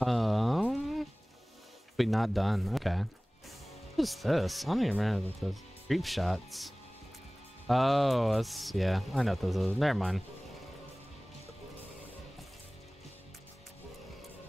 Um, we not done. Okay. What's this? I don't even remember what those creep shots. Oh, that's yeah. I know what those is. Never mind.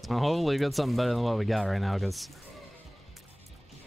Well, hopefully, we got something better than what we got right now, because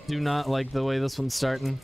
do not like the way this one's starting.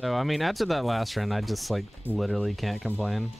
So, I mean, after that last run, I just like literally can't complain.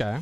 Okay.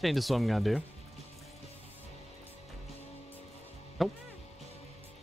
Changes what I'm gonna do. Nope.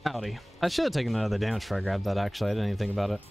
Howdy. I should have taken another damage before I grabbed that actually. I didn't even think about it.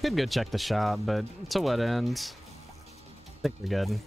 Could go check the shop, but to what end? I think we're good.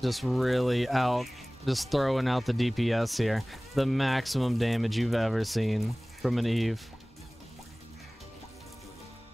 Just really out just throwing out the DPS here. The maximum damage you've ever seen from an Eve.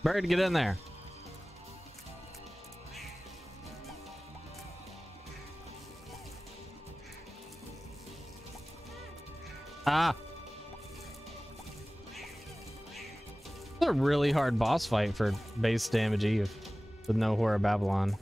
Bird, get in there. Ah. It's a really hard boss fight for base damage Eve with no Whore of Babylon.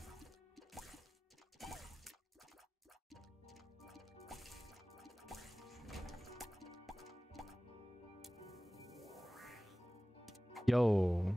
Yo.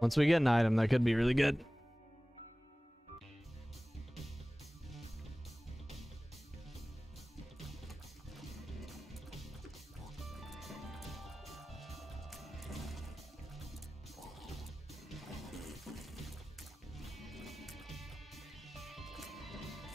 Once we get an item, that could be really good.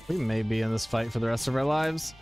We may be in this fight for the rest of our lives.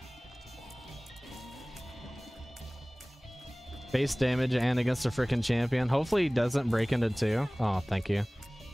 Base damage and against a freaking champion. Hopefully he doesn't break into two. Oh, thank you.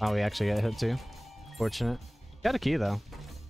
Oh, we actually got hit too. Fortunate. Got a key though.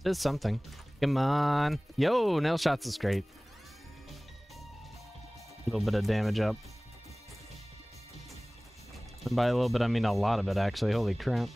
It is something. Come on. Yo, nail shots is great. A little bit of damage up. And by a little bit, I mean a lot of it actually. Holy crap.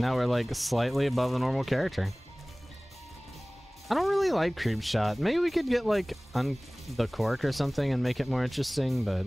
Now we're like slightly above the normal character. I don't really like creep shot. Maybe we could get like on the cork or something and make it more interesting, but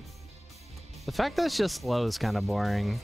the fact that it's just slow is kind of boring.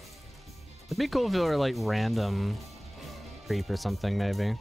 It'd be cool if it were like random creep or something, maybe.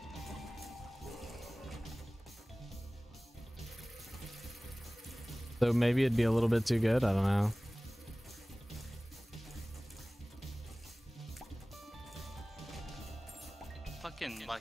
So maybe it'd be a little bit too good. I don't know.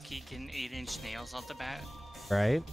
Lucky getting 8 inch nails off the bat. Right?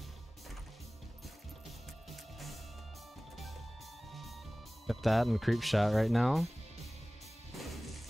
Got that and creep shot right now.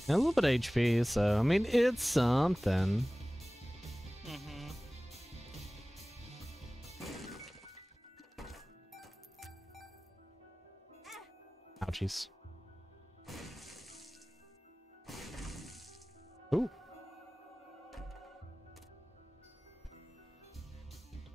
And a little bit of HP, so I mean it's something. Mm-hmm. Ouchies.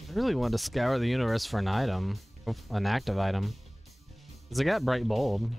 I really wanted to scour the universe for an item. An active item. Cause I got bright bulb.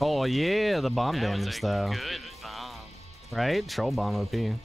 Oh yeah, the bomb that damage though. bomb. Right? Troll bomb OP. Fucking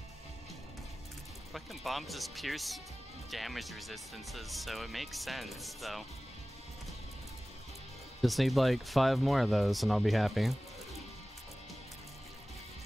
bombs just pierce damage resistances, so it makes sense, though. Just need like five more of those and I'll be happy.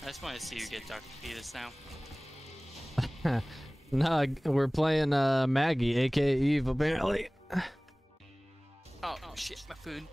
I just want to see you get Dr. Fetus now. nah, we're playing uh Maggie, aka Eve, apparently. Oh, oh shit, my food.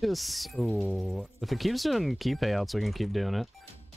This ooh. If it keeps doing key payouts, we can keep doing it.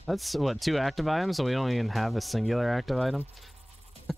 That's what, two active items, so we don't even have a singular active item.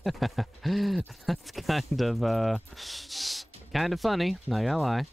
That's kind of uh kind of funny, not gonna lie.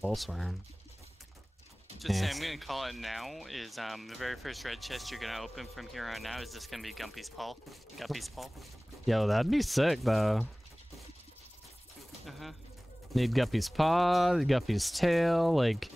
Pulse worm. Just say I'm gonna call it now. Is um the very first red chest you're gonna open from here on now is this gonna be Gumpy's Paw? Guppy's Paw? Yo, that'd be sick though. Uh huh. Need Guppy's paw, Guppy's tail, like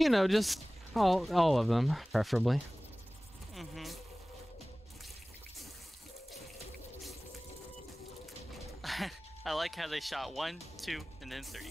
you know, just all all of them, preferably. Mm-hmm. I like how they shot one, two, and then three.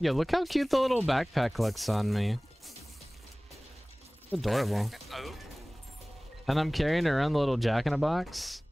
Yo, look how cute the little backpack looks on me. Adorable. Oh. And I'm carrying around the little jack in a box.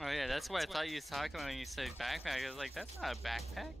Oh yeah, that's what I thought you was talking about when you said backpack. I was like, that's not a backpack.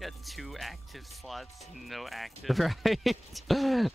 Got two active slots, no active. Right?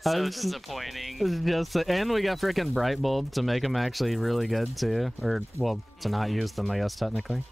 So was just- disappointing. Just and we got freaking bright bulb to make them actually really good too or well to not mm-hmm. use them i guess technically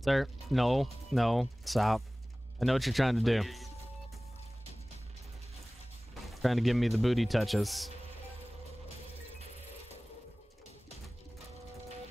sir no no stop i know what you're trying to do Please. trying to give me the booty touches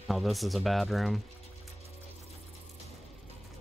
oh this is a bad room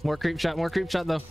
more creep shot more creep shot though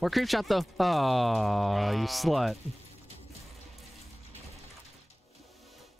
more creep shot though oh you slut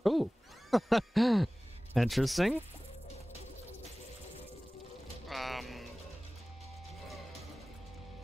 Ooh. Interesting. Um,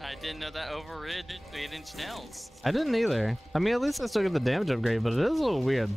I didn't know that overrid 8 inch nails. I didn't either. I mean, at least I still get the damage upgrade, but it is a little weird.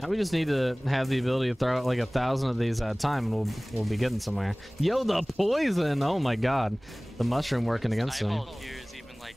Now we just need to have the ability to throw out like a thousand of these at a time, and we'll we'll be getting somewhere. Yo, the poison! Oh my god, the mushroom working against is even like.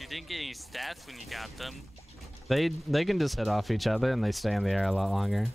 You didn't get any stats when you got them. They they can just hit off each other, and they stay in the air a lot longer.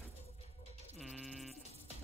Mm,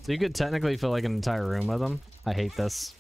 So you could technically fill like an entire room with them. I hate this.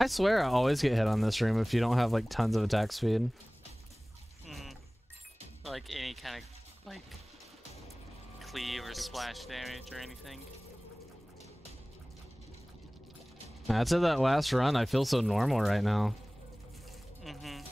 I swear I always get hit on this room if you don't have like tons of attack speed. mm, like any kind of like cleave or splash damage or anything. That's at that last run. I feel so normal right now. Mm-hmm.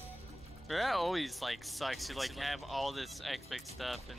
That always like sucks. You like have all this epic stuff and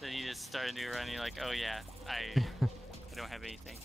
then you just start a new run. And you're like, oh yeah, I I don't have anything.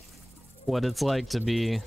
What it's like to be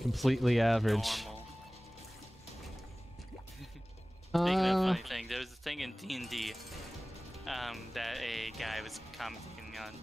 completely average. Normal. Speaking of Uh, funny thing, there was a thing in D&D um, that a guy was commenting on,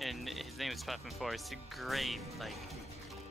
and his name is Puffin Forrest. A great like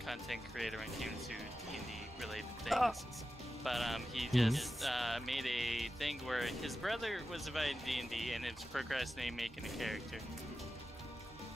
content creator when it came to D&D related things. But um, he Mhm. just uh, made a thing where his brother was invited to D&D, and it's procrastinating making a character.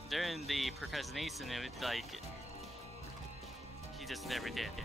During the procrastination, it was like he just never did it.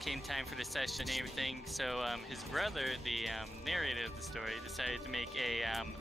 Came time for the session and everything, so um, his brother, the um, narrator of the story, decided to make a um,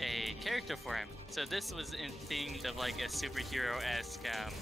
a character for him. So this was in themed of like a superhero-esque um,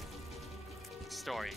story,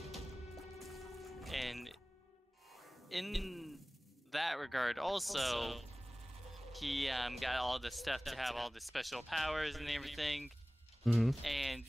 and in that regard, also he um, got all the stuff to have all the special powers and everything mhm. and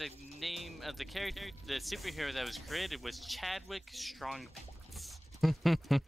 the name of the character, the superhero that was created was Chadwick Strongpants.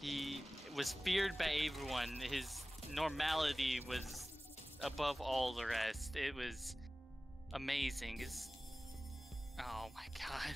he was feared by everyone. His normality was above all the rest. It was amazing. It's... Oh my god.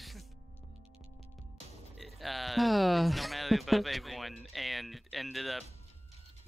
uh, normality above everyone, and ended up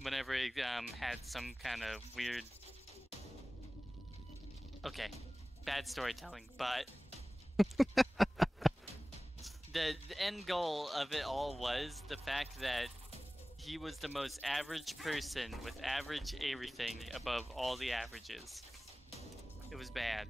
whenever it um, had some kind of weird Okay, bad storytelling, but the, the end goal of it all was the fact that he was the most average person with average everything above all the averages. It was bad.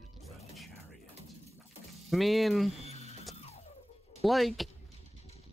I mean, like,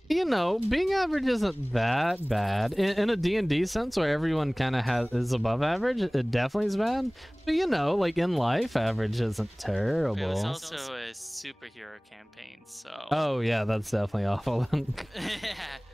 you know, being average isn't that bad in, in a D&D sense where everyone kind of has is above average. It definitely is bad, but you know, like in life, average isn't terrible. It was also a superhero campaign, so Oh yeah, that's definitely awful.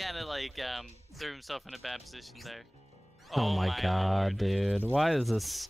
kind of like um, threw himself in a bad position there. oh, my, god, lord. dude. Why is this?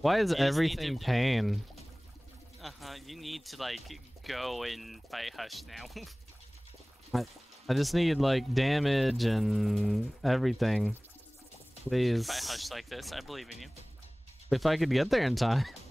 Why is You everything to- pain? Uh-huh, you need to like go and fight Hush now. I, I just need like damage and everything. Please. fight Hush like this. I believe in you. If I could get there in time.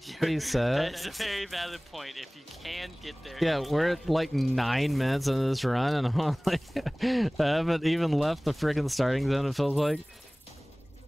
That's a very valid point. If you can get there. Yeah, we're at like nine minutes into this run, and I'm like, I haven't even left the freaking starting zone. It feels like.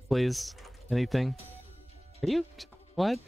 Please, anything? Are you? What?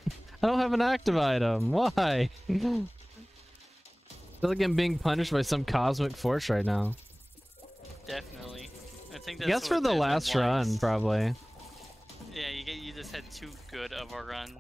I don't have an active item. Why? I feel like I'm being punished by some cosmic force right now. Definitely. I think that's guess for the last run, probably. Yeah, you get you just had too good of a run.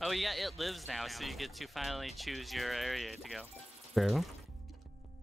Oh yeah, it lives now, so you get to finally choose your area to go. True.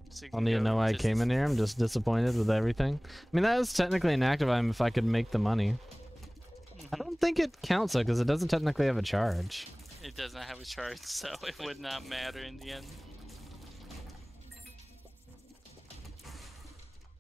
So I'll can need to know why I came in here. I'm just disappointed with everything. I mean, that is technically an active item if I could make the money. I Mhm. don't think it counts though, because it doesn't technically have a charge. It does not have a charge, so it would not matter in the end.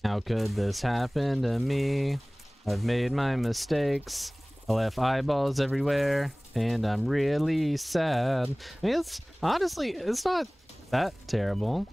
How could this happen to me? I've made my mistakes. I left eyeballs everywhere, and I'm really sad. I mean, it's honestly, it's not that terrible.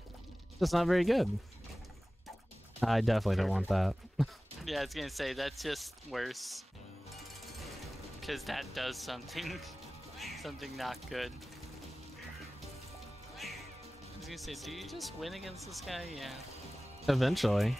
It's not very good. I definitely don't want that. Yeah, I was gonna say that's just worse. Cause that does something, something not good. I was gonna say, do you just win against this guy? Yeah. Eventually.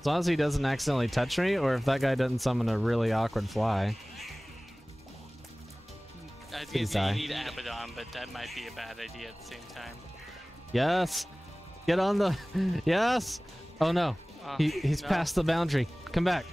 As long as he doesn't accidentally touch me, or if that guy doesn't summon a really awkward fly. I was gonna say you need Abaddon, but that might be a bad idea at the same time. Yes! Get on the... Yes! Oh no. Oh, He, he's no. past the boundary. Come back.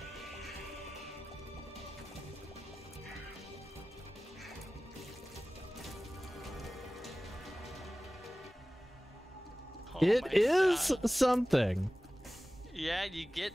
Oh It is God. something. Yeah, you get.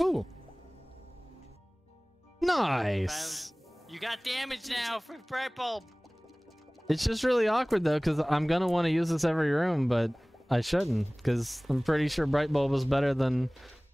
Ooh. Nice. You got damage now for Bright Bulb. It's just really awkward though, because I'm gonna want to use this every room, but I shouldn't, because I'm pretty sure Bright Bulb is better than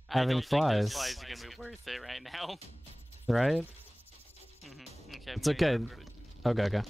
having flies, flies are gonna be worth it right now. right? hmm Okay. It's okay. Okay, okay.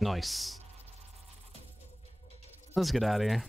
Nice. Let's get out of here.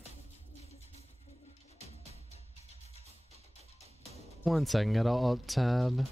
One second, got alt tab.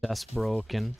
That's broken.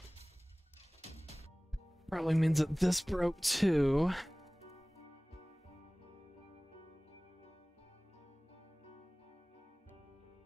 Probably means that this broke too.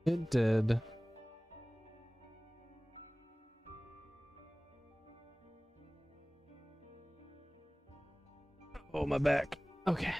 It did. Oh, my back. Okay.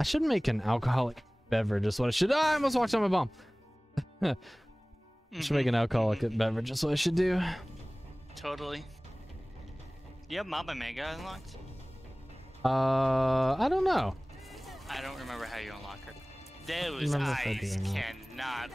I should make an alcoholic beverage. Is what I should. Ah, I almost walked on my bomb. I should make Mhm, an alcoholic mhm. beverage. That's what I should do. Totally. You have Mama Mega unlocked? Uh, I don't know. I don't remember how you unlock her. Those eyes cannot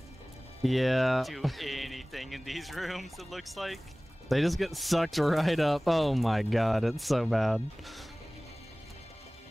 Yeah, do anything in these rooms, it looks like. they just get sucked right up. Oh my god, it's so bad.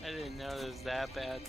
I didn't know it was that bad.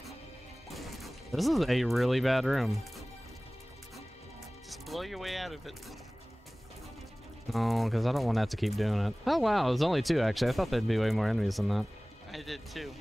This is a really bad room. Blow your way out of it. Oh, because I don't want to have to keep doing it. Oh wow, it was only two actually. I thought there'd be way more enemies than that. I did too.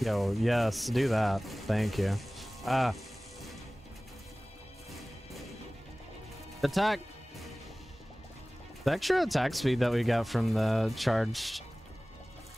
Yo, yes, do that. Thank you. Ah. Attack. The extra attack speed that we got from the charged.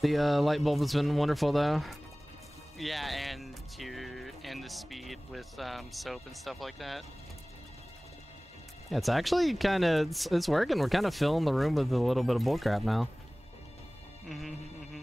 The uh, light bulb has been wonderful though. Yeah, and your and the speed with um, soap and stuff like that. Yeah, it's actually kind of it's, it's working. We're kind of filling the room with a little bit of bullcrap now. Mm-hmm, mm-hmm.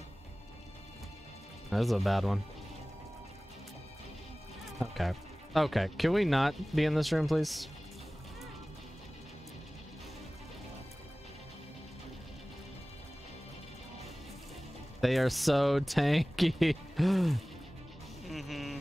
That is a bad one. Okay. Okay. Can we not be in this room, please? They are so tanky. Mm-hmm.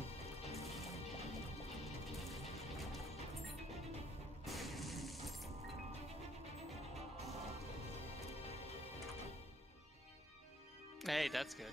Hey, that's good.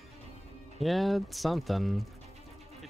yeah, it's something.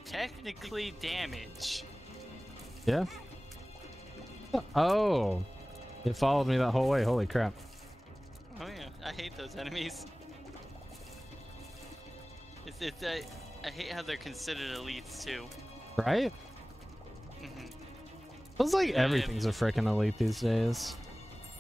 Technically damage. Yeah. Oh. It followed me that whole way. Holy crap. Oh yeah, I hate those enemies. It's it's I, I hate how they're considered elites too. Right? hmm Feels like Yeah, everything's a freaking elite these days.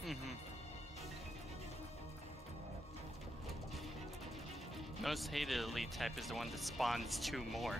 Mm-hmm. Most hated elite type is the one that spawns two more.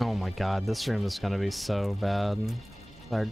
oh my god, this room is gonna be so bad. Our-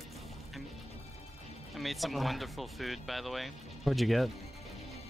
I made some wonderful food, by the way. what'd you get?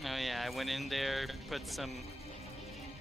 Oh yeah, I went in there, put some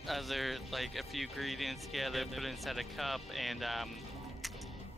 other, like a few ingredients together, put it inside a cup, and um,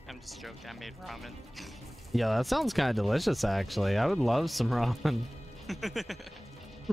I'm just joking. I made ramen. Yeah, that sounds kind of delicious actually. I would love some ramen.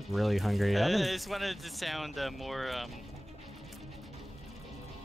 really hungry. I I just wanted to sound uh, more um, more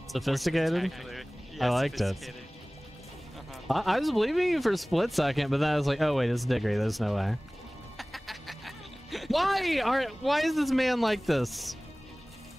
sophisticated. I Yeah, liked it. Uh-huh. I, I was believing you for a split second, but then I was like, oh wait, it's Diggory. There's no way. Why are why is this man like this?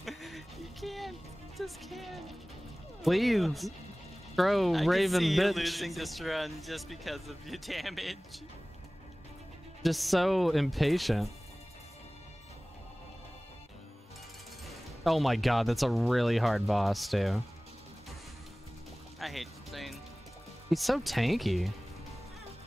You can't, just can't. Please, throw I Raven can see you losing this run just because of your damage. Just so impatient. Oh my god, that's a really hard boss too. I hate Thane. He's so tanky.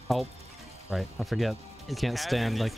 Oh, right. I forget. You can't stand like.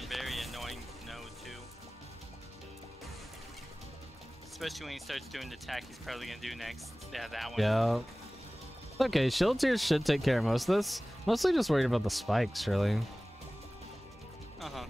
Especially when he starts doing the attack he's probably gonna do next. Yeah, that one. Yeah. Okay, shield tears should take care of most of this. Mostly just worried about the spikes, really. Uh huh.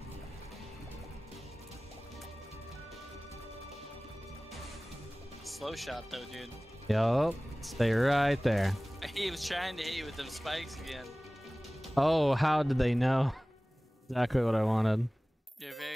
Slow shot though, dude. Yup. Stay right there. He was trying to hit you with them spikes again. Oh, how did they know? Exactly what I wanted. You're very.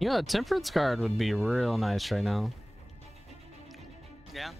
You know, a temperance card would be real nice right now. Yeah.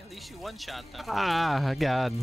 At least you one shot them. Ah, God.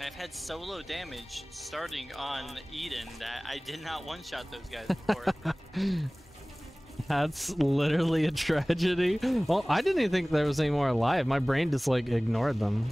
I've had solo damage starting on Eden that I did not one shot those guys before. That's literally a tragedy. Well, I didn't even think there was any more alive. My brain just like ignored them.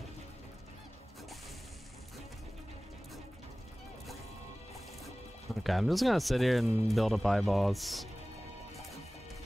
Okay, I'm just gonna sit here and build up eyeballs.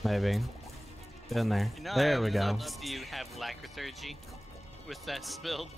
Maybe. Get in there. You know, there we go. love you have Lachryphagy with that build.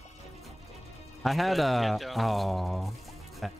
I had a. Oh, heck.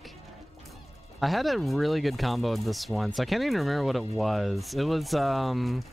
I had a really good combo with this once. I can't even remember what it was. It was um.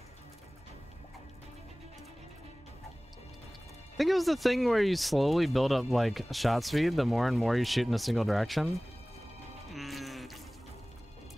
I think it was the thing where you slowly build up like shot speed the more and more you shoot in a single direction.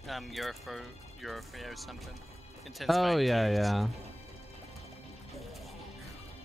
Mm, um, Epiphora, or something. Intense Oh yeah, yeah.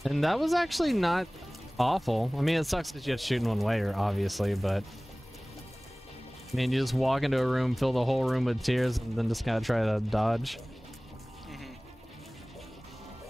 And that was actually not awful. I mean, it sucks that you have to shoot in one way, obviously, but I mean, you just walk into a room, fill the whole room with tears, and then just kind of try to dodge.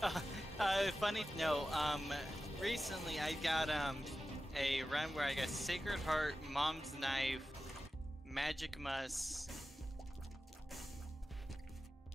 Uh, uh, funny note, um, recently I got um a run where I got Sacred Heart, Mom's Knife, Magic Mush,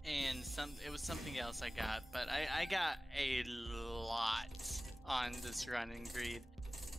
and some. It was something else I got, but I I got a lot on this run in Greed,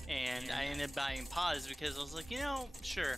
and I ended up buying pause because I was like, you know, sure.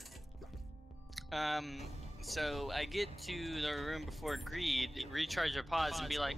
Um, so I get to the room before Greed, recharge our pause, and be like,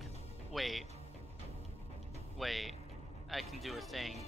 wait, wait, I can do a thing.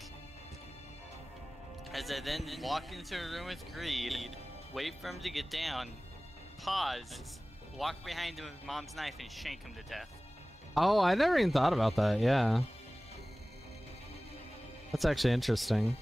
As I then walk into a room with Greed, wait for him to get down, pause, walk behind him with mom's knife, and shank him to death. Oh, I never even thought about that. Yeah. That's actually interesting.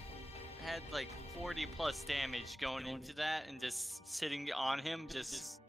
I had like 40 plus damage going into that, and just sitting on him, just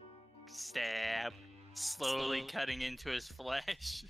stab, slowly cutting into his flesh.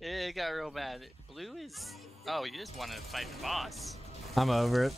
It got real bad. Blue is. Oh, you just wanted to fight the boss. I'm over it.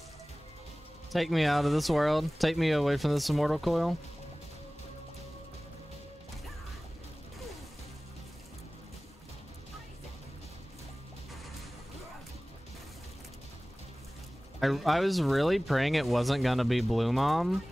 Take me out of this world. Take me away from this immortal coil. I, I was really praying it wasn't gonna be Blue Mom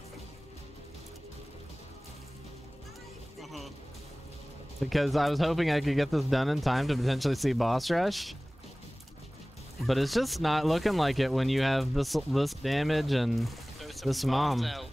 because I was hoping I could get this done in time to potentially see boss rush. But it's just not looking like it when you have this this damage and This mom. out.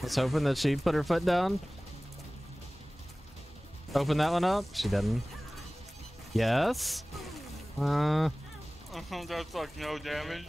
I was hoping that she put her foot down. Open that one up. She didn't. Yes. Uh. That's like no damage.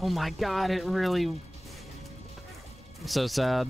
Oh my god! It really. I'm so sad.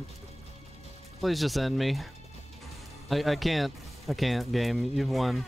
Please just end me. I I can't. I can't. Game. You've won.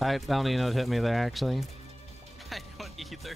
I, I don't even know what hit me there actually. I don't either.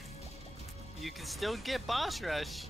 You can still get boss rush.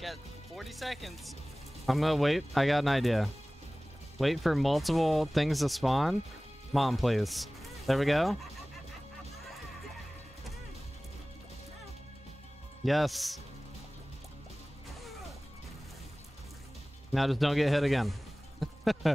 Got 40 seconds. I'm gonna wait. I got an idea. Wait for multiple things to spawn. Mom, please. There we go. Yes. Now just don't get hit again.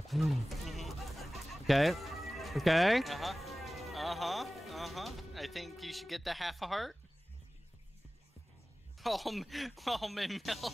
okay. Okay. Uh huh. Uh huh. Uh huh. I think you should get the half a heart. Almond, almond milk.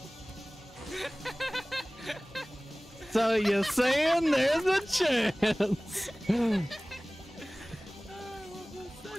So you're saying there's a chance? I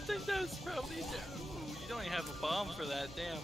think that's probably. Ooh, you don't even have a bomb for that, damn.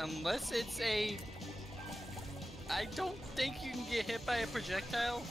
Unless it's a. I don't think you can get hit by a projectile.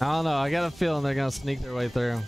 I don't know. I got a feeling they're gonna sneak their way through.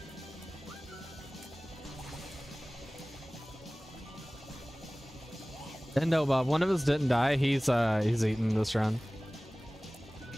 And no, Bob. One of us didn't die. He's uh he's eating this run.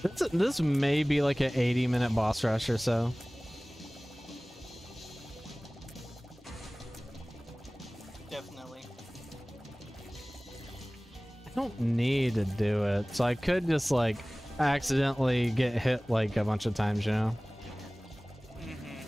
This this may be like an 80 minute boss rush or so. Definitely. I don't need to do it, so I could just like accidentally get hit like a bunch of times, you know. Mm-hmm.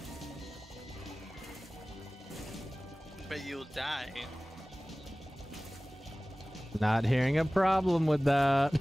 But you'll die. Not hearing a problem with that.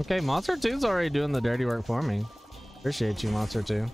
okay, Monstro II's already doing the dirty work for me. Appreciate you, Monstro II.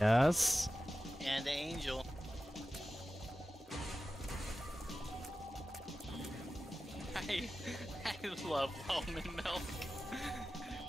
Yes. and Angel. I I love almond milk.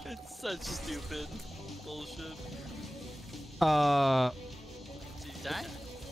It's such stupid bullshit. Uh, Did you die?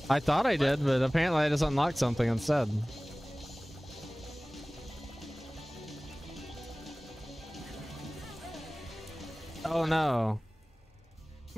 I thought I did, but apparently I just unlocked something instead. Oh no.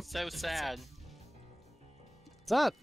So sad. What's up?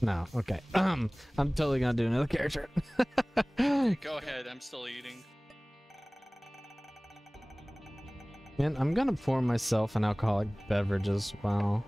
No, okay. Um, I'm totally gonna do another character. Go ahead, I'm still eating. Man, I'm gonna pour myself an alcoholic beverage as well.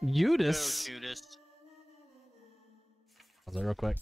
Go, Judas. Judas. Pause it real quick.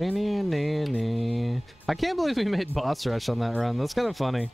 I can't believe we made boss rush on that run. That's kind of funny.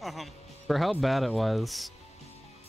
Uh-huh. For how bad it was.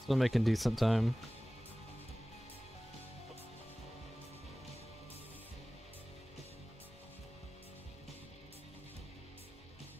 Still making decent time.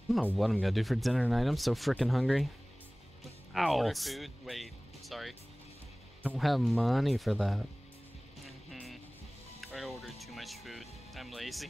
I don't know what I'm gonna do for dinner tonight. I'm so freaking hungry. Ow! Order food. Wait, sorry. Don't have money for that. Mm-hmm. I ordered too much food. I'm lazy.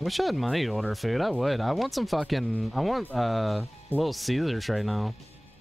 Wish I had money to order food. I would. I want some fucking. I want uh Little Caesars right now.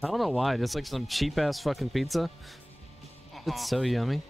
I don't know why. Just like some cheap ass fucking pizza. Uh-huh. It's so yummy.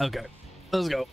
Okay, let's go.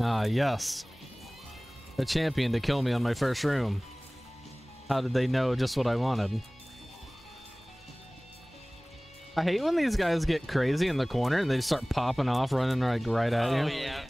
Ah, yes. A champion to kill me on my first room. How did they know just what I wanted? I hate when these guys get crazy in the corner and they just start popping off, running like right at oh you. yeah.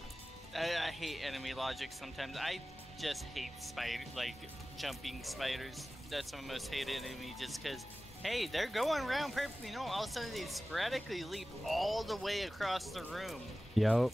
I, I hate enemy logic sometimes. I just hate spider like jumping spiders. That's my most hated enemy just because hey, they're going around perfectly. No, all of a sudden they sporadically leap all the way across the room. Yep.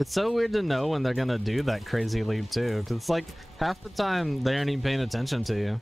It's so weird to know when they're gonna do that crazy leap too, because it's like half the time they aren't even paying attention to you.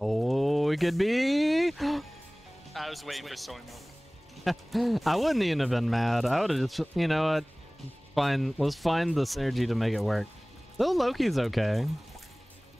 Oh, it could be. I was waiting for soy milk. I wouldn't even have been mad. I would have just, you know what? Fine, let's find the synergy to make it work. Though Loki's okay.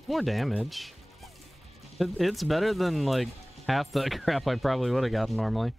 More damage. It, it's better than like half the crap I probably would have gotten normally.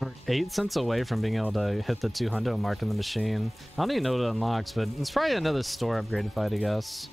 We're eight cents away from being able to hit the 200 mark in the machine. I don't even know what it unlocks, but it's probably another store upgrade if I had to guess.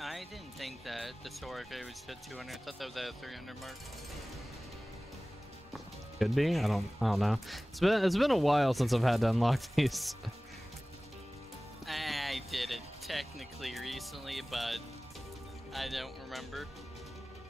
I didn't think that the store upgrade was at 200. I thought that was at a 300 mark. Could be. I don't. I don't know. It's been it's been a while since I've had to unlock these. I did it technically recently, but I don't remember.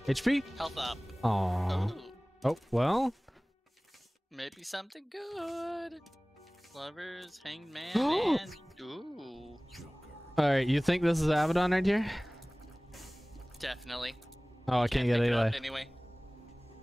HP. Health up. Aww. Ooh, Oh well. Maybe something good. Lovers, hanged man, and ooh, All right. You think this is Abaddon right here? definitely. Oh, I can't, get pick it anyway. anyway.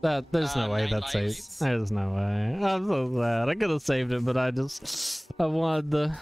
That there's Uh, no way that's safe. There's no way. I'm so sad. I could have saved it, but I just I wanted the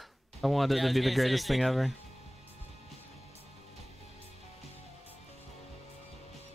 I wanted Yeah, it to be the greatest thing ever.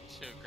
Should have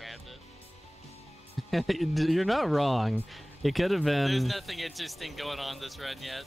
grabbed it. You're not wrong. It could have There's been nothing interesting going on this run yet.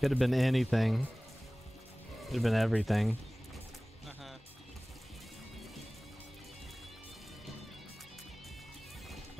could have been anything. Could have been everything. Uh-huh.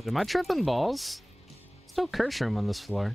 Am I tripping balls? There's no curse room on this floor.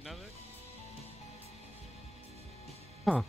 Another? Huh.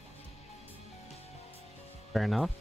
Fair enough.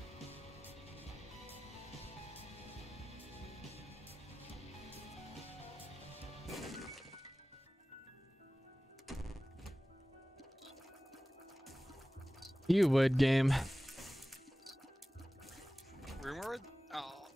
You would game. Rumor? Oh.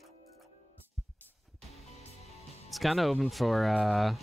It's kind of open for uh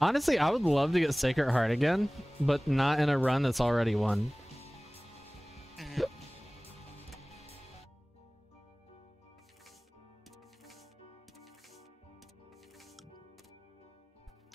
honestly i would love to get sacred heart again but not in a run that's already won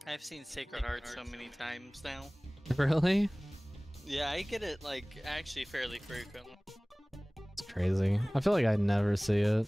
I've seen Sacred Heart so many times now. really Yeah, I get it like actually fairly frequently. it's crazy. I feel like i never see it.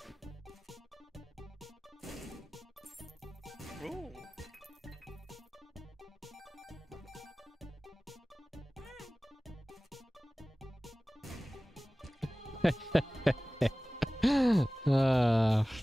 Ooh. uh,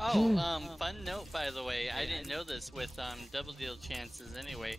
Oh, um, fun note by the way, I didn't know this with um double deal chances anyway,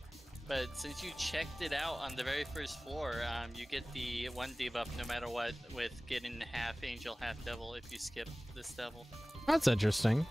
but since you checked it out on the very first floor, um, you get the one debuff no matter what with getting half angel, half devil if you skip this devil. that's interesting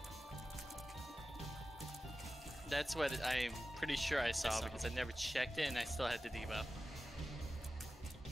That's what I'm pretty sure I saw because I never checked it and I still had the debuff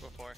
before.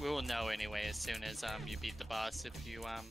We will know anyway as soon as um you beat the boss if you um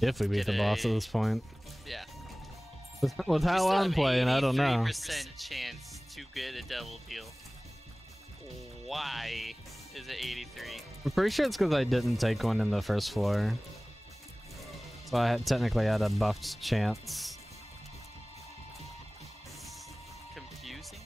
if we beat Get the boss at this point yeah. with how i'm playing i don't know 83% chance to get a double deal. Why is it 83? i'm pretty sure it's because i didn't take one in the first floor so i had, technically had a buffed chance Confusing,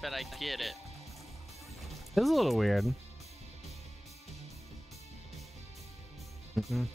but I get it. it's a little weird Mm-mm.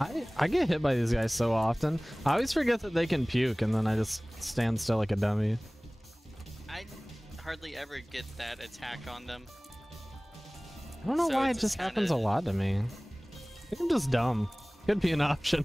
I I get hit by these guys so often. I always forget that they can puke, and then I just stand still like a dummy. I hardly ever get that attack on them. I don't know So why it just just happens a kinda- lot to me. I think I'm just dumb. Could be an option.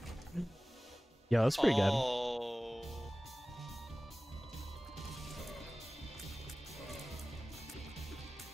Yo, that's pretty good. oh.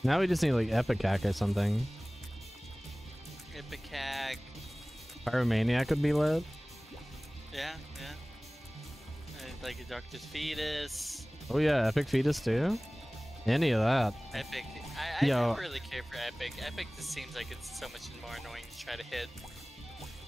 Now we just need like epic hack or something. Pyromaniac would be lit. Yeah, yeah. Uh, like a Doctor's Fetus. Oh yeah, epic fetus too. Any of that. Epic. I, I Yo. don't really care for Epic. Epic just seems like it's so much more annoying to try to hit.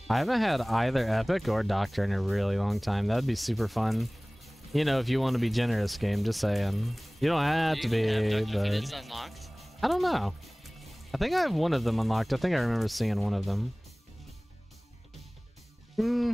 I haven't had either epic or doctor in a really long time. That'd be super fun. You know, if you want to be generous, game, just saying. You don't have to Do you have be, Dr. but? I don't know. I think I have one of them unlocked. I think I remember seeing one of them. Hmm.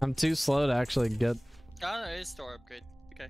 I'm too slow to actually get. Oh, no, it is store upgrade. Okay.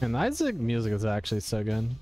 And Isaac music is actually so good.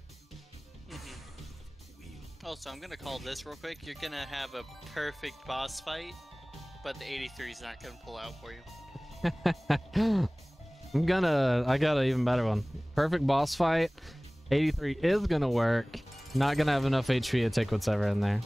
Oh, also, I'm gonna call this real quick. You're gonna have a perfect boss fight, but the 83 is not gonna pull out for you. I'm gonna I got an even better one. Perfect boss fight. 83 is gonna work. Not gonna have enough HP to take whatever in there.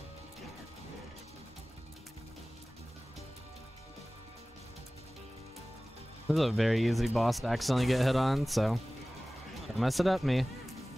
This is a very easy boss to accidentally get hit on, so don't mess it up me.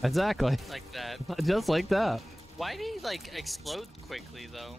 Exactly. Like that. Just like that. Why did he like explode quickly though?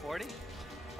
40?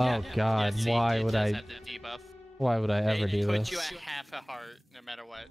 Oh god, see, why would I debuff. why would I ever do it this? puts you at half a heart no matter what.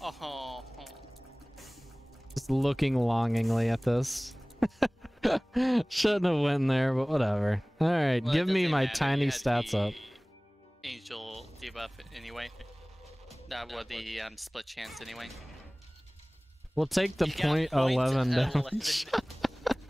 Oh. Just looking longingly at this. Shouldn't have went there, but whatever. All right, Well, give me my matter, tiny stats up. Angel debuff anyway. That was the um, split chance anyway. We'll take the You got point point eleven 11. damage.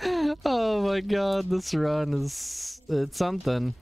oh my god, this run is it's something.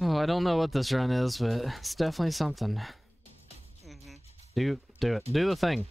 Oh, I don't know what this run is, but it's definitely something. hmm Do do it. Do the thing.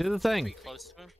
Do the thing. Pretty close to him.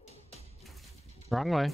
Wrong way.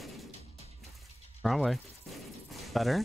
Wrong way. Better.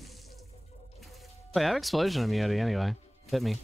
Wait, I have explosion immunity anyway. Hit me.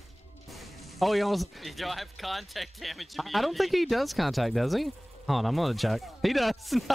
Oh, he almost. You don't have contact damage I- I don't think he does contact, does he? Hold on, I'm gonna check. He does.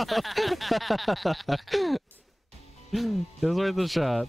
No. it's worth a shot.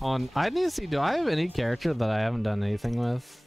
On, I need to see. Do I have any character that I haven't done anything with?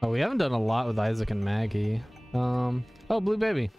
Oh, we haven't done a lot with Isaac and Maggie. Um. Oh, Blue Baby.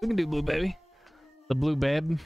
We can do Blue Baby. The Blue Babe.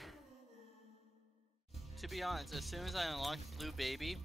To be honest, as soon as I unlocked Blue Baby,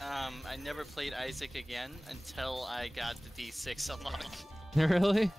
um, I never played Isaac again until I got the D6 unlocked. really?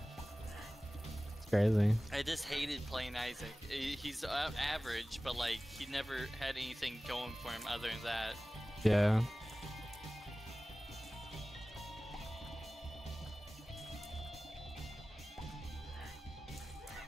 It's crazy. I just hated playing Isaac. He's average, but like he never had anything going for him other than that. Yeah.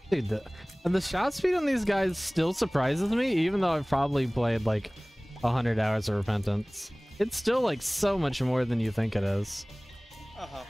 Dude, the, and the shot speed on these guys still surprises me, even though I've probably played like a hundred hours of Repentance. It's still like so much more than you think it is. Uh huh.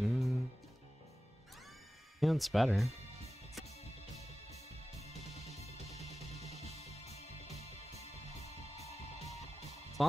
Mm. Yeah, it's better.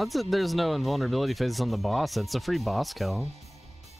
As there's no invulnerability phases on the boss, it's a free boss kill.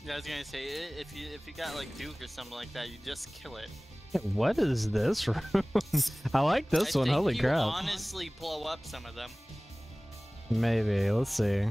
Yeah, I was gonna say if you if you got like Duke or something like that, you just kill it. What is this room? I like this I one. think Holy you crap. Honestly, blow up some of them. Maybe. Let's see.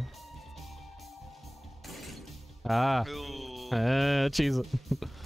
Ah. Ooh. Uh, cheese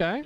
okay.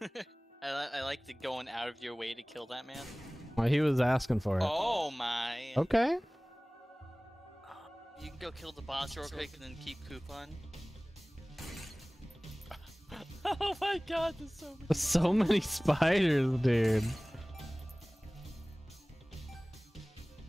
I, li- I like the going out of your way to kill that man. Well, he was asking for it. Oh my. Okay. You can go kill the boss real quick and then keep coupon. oh my god, there's so many. So many spiders, dude.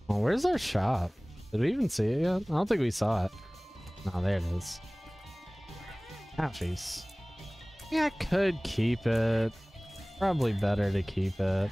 Oh, where's our shop? Did we even see it yet? I don't think we saw it. No, there it is. Ouchies. Yeah, I could keep it. Probably better to keep it.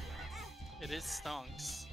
It is stonks.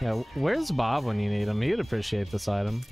Yeah, where's Bob when you need him? He'd appreciate this item.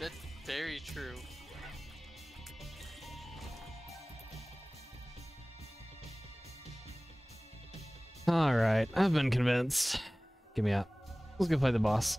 That's very true. Alright, I've been convinced. Give me out. Let's go play the boss.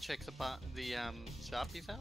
Check the bo- the um shop you found.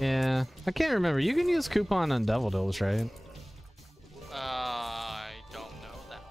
Yeah, I can't remember. You can use coupon on Devil Deals, right? Uh, I don't know that.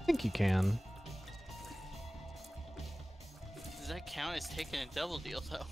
I think you can. Does that count as taking a devil deal though?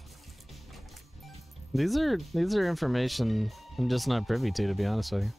These are these are information I'm just not privy to, to be honest with you.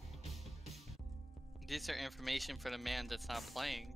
These are information for the man that's not playing.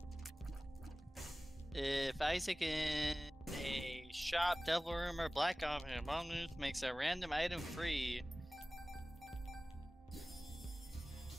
If Isaac in a shop, Devil Room, or Black Ops and Bomb News makes a random item free.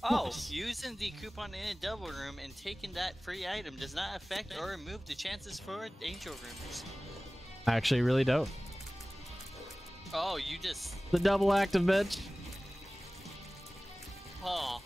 Oh, Nice. using the coupon in a Devil Room and taking that free item does not affect or remove the chances for Angel Rooms. Actually, really dope. Oh, you just. The double active bitch. Oh.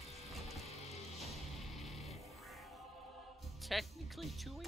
Technically 2 HP.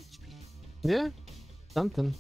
Yeah, something.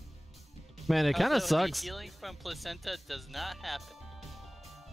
Man, it kind of sucks. Healing from placenta does not happen.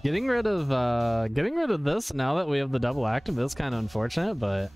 Getting rid of uh, getting rid of this now that we have the double active is kind of unfortunate, but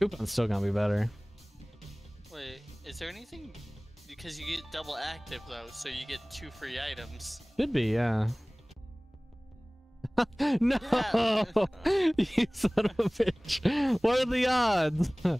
coupon's still gonna be better. Wait, is there anything? Because you get double active though, so you get two free items. Should be, yeah. no, Yeah. you son of a bitch. What are the odds? Uh,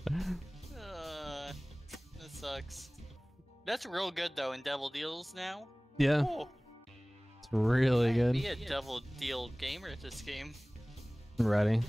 that sucks. That's real good though in Devil deals now. yeah, Oh, it's really good. Be a Devil deal gamer at this game. Ready?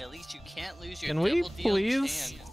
At least you can't lose your Can we deal please- chance.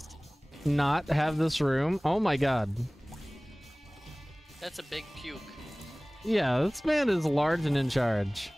Not have this room. Oh my god. That's a big puke. Yeah, this man is large and in charge.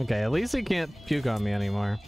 Okay, at least he can't puke on me anymore.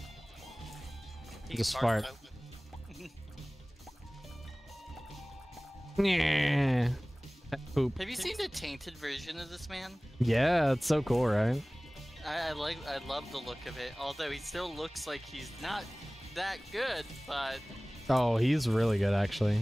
He Just fart. Yeah. Poop. Have you seen the tainted version of this man? Yeah, it's so cool, right? I, I like, I love the look of it. Although he still looks like he's not that good, but Oh, he's really good, actually.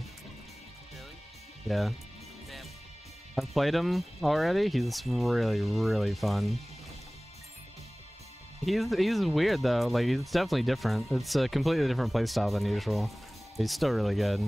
really, Yeah. damn. I've played him already. He's really, really fun. He's he's weird though. Like he's definitely different. It's a completely different playstyle than usual. He's still really good.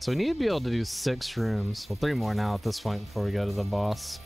So we need to be able to do six rooms. Well, three more now at this point before we go to the boss.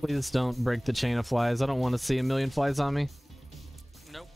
Please don't break the chain of flies. I don't want to see a million flies on me. Nope,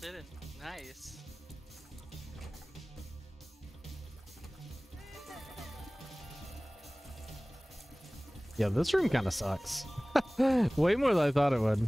didn't. Nice. Yeah, this room kind of sucks. Way more than I thought it would.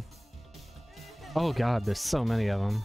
Oh god, there's so many of them.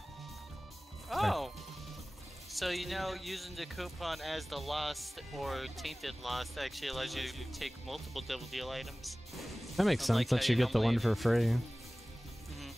So you know, using the coupon as the lost or tainted lost actually allows you to take multiple devil deal items. That makes Unlike sense that how you you get the one for free. Mm-hmm.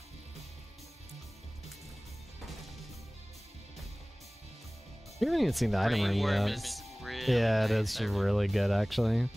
You haven't even seen the item ring Brainworm yet. is really Yeah, it nice. is really good actually.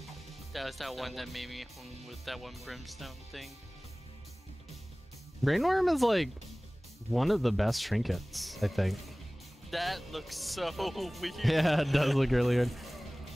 That was that one that made me home with that one brimstone thing. Brainworm is like one of the best trinkets, I think. That looks so weird. Yeah, it does look really good.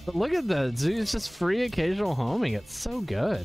But look at that, dude. It's just free occasional homing. It's so good.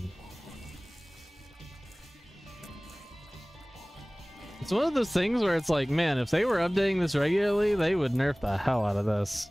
It's one of those things where it's like, man, if they were updating this regularly, they would nerf the hell out of this.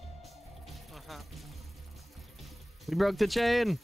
Uh-huh. We broke the chain.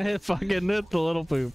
It fucking hit the little poop.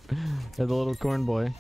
The little corn boy.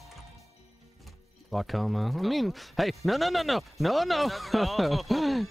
Glaucoma. I mean, hey, no, no, no, no, no, no. No, no.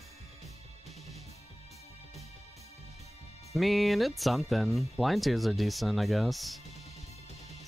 I mean, it's something. Blind tears are decent, I guess.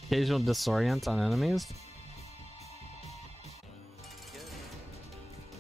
Occasional disorient on enemies.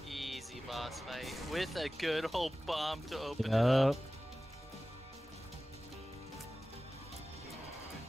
Easy boss fight with a good old bomb to open it up.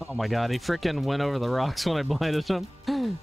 Oh my god, he freaking went over the rocks when I blinded him.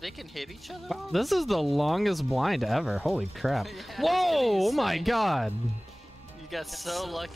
They can hit each other. Wow. This is the longest blind ever. Holy crap. Yeah, Whoa! Oh it's my god. You got so lucky.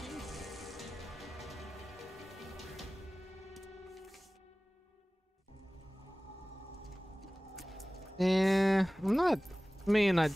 Eh, I'm not. I mean, I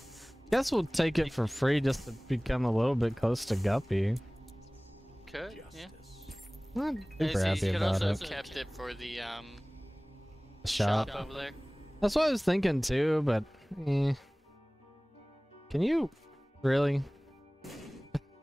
guess we'll take it for free just to become a little bit close to Guppy. Could, yeah. I'm not Yeah, super happy you about also it. kept it for the um Shop. shop over there. That's what I was thinking too, but eh. Can you really?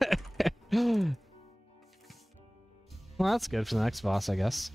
well, that's good for the next boss, I guess.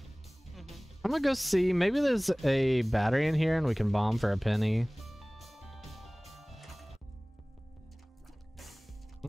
Mhm. I'm gonna go see. Maybe there's a battery in here and we can bomb for a penny.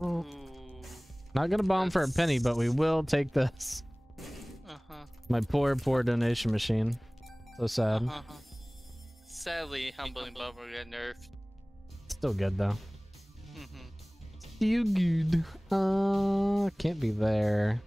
Oh, Ooh. not gonna bomb for a penny, but we will take this. My poor, poor donation machine. So sad. Uh-huh. Sadly, Humbling Bundle got nerfed. Still good though. Mm-hmm. You good? Uh, can't be there.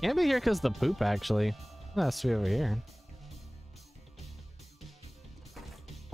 Can't be here because the poop actually. It has to be over here.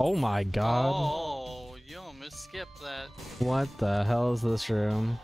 Oh my god. Oh, you almost skipped that. What the hell is this room?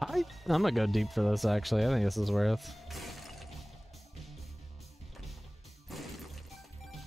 I I'm gonna go deep for this actually. I think this is worth.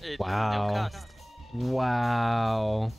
It, Wow. No cost. Wow.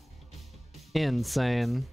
Insane.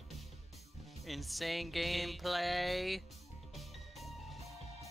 Insane gameplay.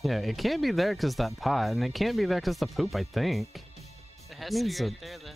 Yeah, it can't be there because that pot, and it can't be there because the poop. I think. It has to be Means right that- there then.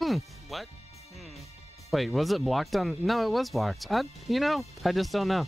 Hmm. What? Hmm. Wait, was it blocked on? No, it was blocked. I, you know, I just don't know.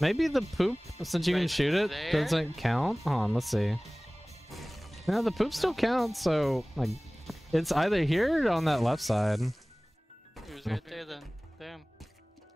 Maybe the poop, since you can Right shoot it, there? doesn't count. Hold on, let's see. No, the poop still counts. So like, it's either here or on that left side. It was right there then. Damn.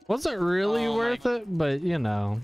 Wasn't really Oh my- worth it, but you know,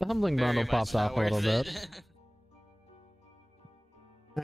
the humbling Very bundle popped off a little worth bit.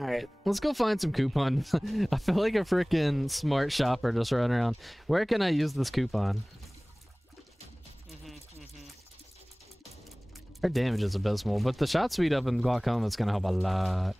All right, let's go find some coupon. I feel like a freaking smart shopper just running around. Where can I use this coupon? Our damage is abysmal, but the shot speed up in glaucoma is gonna help a lot.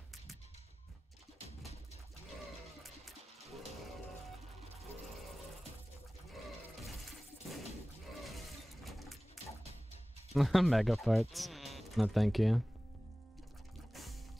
Mega parts. No, thank you.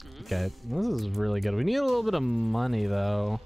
Hmm? Okay, this is really good. We need a little bit of money though.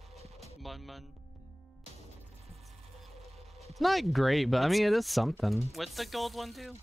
Mon mon. It's not great, but I mean it is something. What's the gold one do?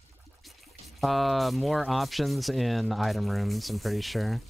Uh, more options in item rooms. I'm pretty sure.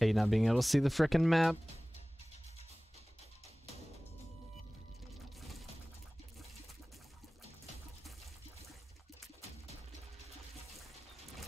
Hate not being able to see the frickin' map.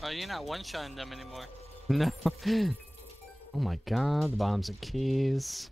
Oh, you're not one-shotting them anymore. No. oh my god, the bombs and keys.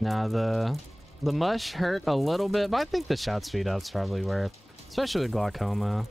Now the the mush hurt a little bit, but I think the shot speed up's probably worth, especially with glaucoma.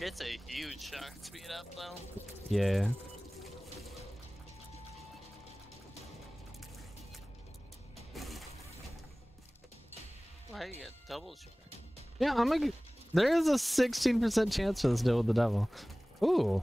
It's a huge shot speed up though. Yeah. Why you got double shot? Yeah, I'm a. There is a 16% chance for this deal with the devil. Ooh.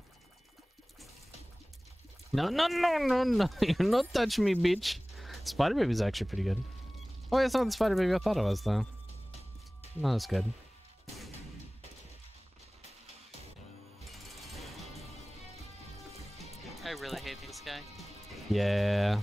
No, no, no, no, no. You're not touch me, bitch. Spider Baby's actually pretty good. Oh, yeah, it's not the Spider Baby I thought it was, though. Not as good. I really hate this guy. Yeah.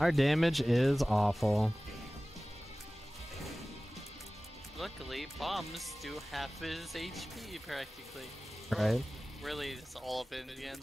Our damage is awful. Bombs do half his HP practically. Right? Really, it's all of it in the end.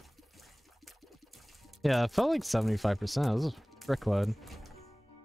Yeah, it felt like 75%. This is a frick load.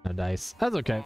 No dice. That's okay.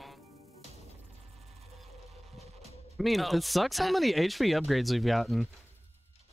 I mean, Oh. it sucks how many HP upgrades we've gotten.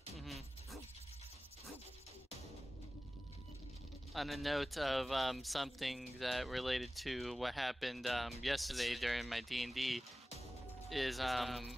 hmm On a note of um, something that related to what happened um, yesterday during my D and D, is um,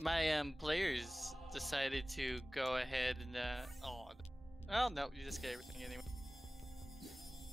my um, players decided to go ahead and uh, oh, well no, you just get everything anyway.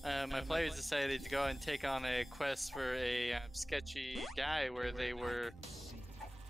Uh, my players decided to go and take on a quest for a um, sketchy guy where they were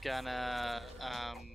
gonna um,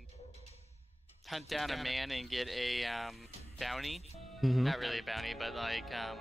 hunt down a man and get a um, bounty. Mhm. Not really a bounty, but like um,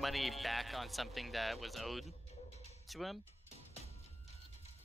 money back on something that was owed to him.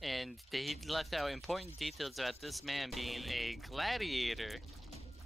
And they left out important details about this man being a gladiator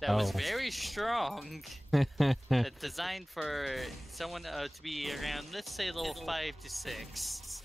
that was Oh. very strong, designed for someone uh, to be around, let's say, level five to six.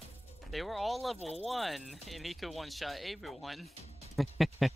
They were all level one, and he could one-shot everyone.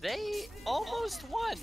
they almost won,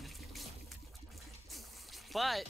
but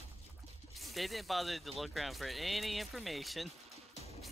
they didn't bother to look around for any information.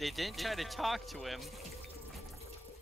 They didn't try to talk to him.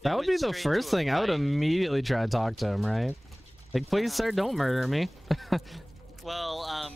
That would be the first thing. I would immediately try to talk to him, right? Like, please, sir, don't murder me. Well, um,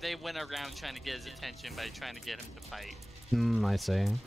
they went around trying to get his attention by trying to get him to fight. Hmm, I see. Mm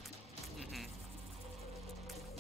-hmm.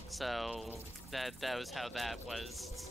So that that was how that was,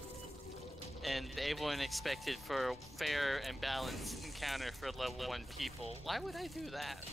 and everyone expected for a fair and balanced encounter for level one people. Why would I do that?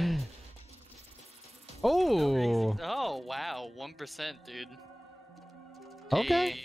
Oh, Oh wow, one percent, dude. Okay. Hey.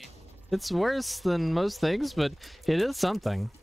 it's worse than most things, but it is something.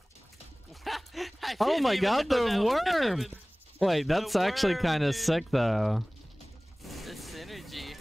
Oh my God, the worm! Wait, that's actually kind of sick, though. The synergy.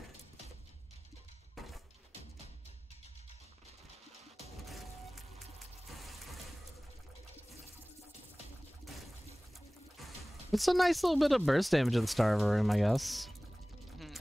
It's a nice little bit of burst damage at the a room, I guess.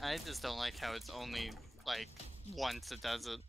I just don't like how it's only like once it does it.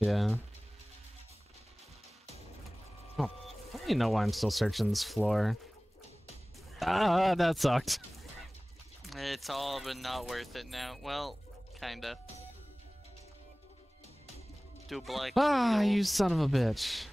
Yeah. Oh, I don't even know why I'm still searching this floor. Ah, that sucked. It's all but not worth it now. Well, kinda. Do black. Ah, you son of a bitch.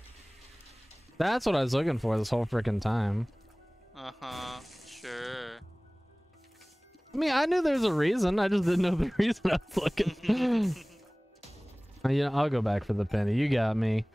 That's what I was looking for this whole freaking time. Uh huh. Sure. I mean, I knew there was a reason. I just didn't know the reason I was looking. Yeah, I'll go back for the penny. You got me.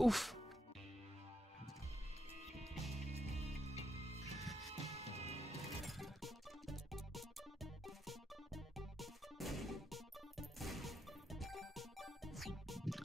Oof.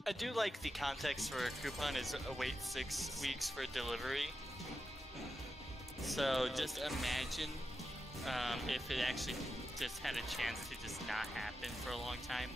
I do like the context for a coupon is await six weeks for delivery. So just imagine um, if it actually just had a chance to just not happen for a long time.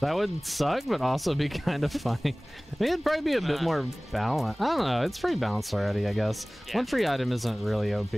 That would suck, but also be kind of funny. I mean, it'd probably be a bit Uh. more balanced. I don't know. It's pretty balanced already, I guess. Yeah. One free item isn't really OP.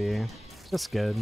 Just good.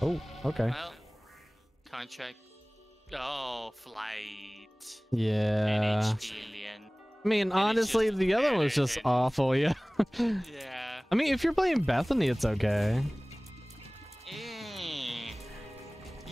Oh, okay. Well, contract. Oh, flight. Yeah. I mean, it's honestly, the other one was just awful. Yeah. Yeah. I mean, if you're playing Bethany, it's okay. Mm.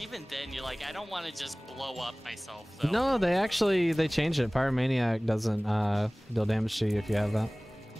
Even then, you're like, I don't want to just blow up myself, though. No, they actually they changed it. Pyromaniac doesn't uh, deal damage to you if you have that.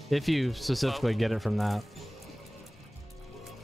If you specifically get it from that.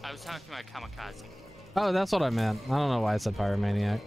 I was talking about kamikaze. Oh, that's what I meant. I don't know why I said Pyromaniac.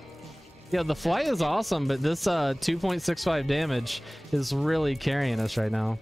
Yeah, the flight is awesome, but this uh, 2.65 damage is really carrying us right now.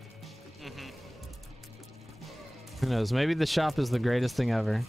Who knows? Maybe the shop is the greatest thing ever.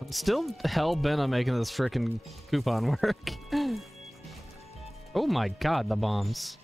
I'm still hell bent on making this freaking coupon work. Mm. oh my god, the bombs.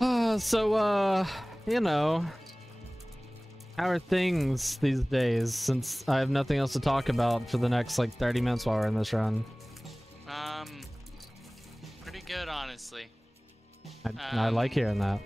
Uh, so, uh, you know, how are things these days since I have nothing else to talk about for the next like 30 minutes while we're in this run? Um, pretty good, honestly. I, I like Um, hearing that.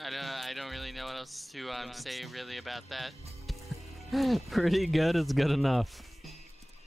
I don't. I don't really know what else to um, say really about that. Pretty good is good enough.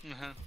Uh-huh. I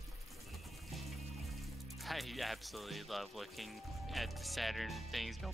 absolutely love looking at the Saturn things go.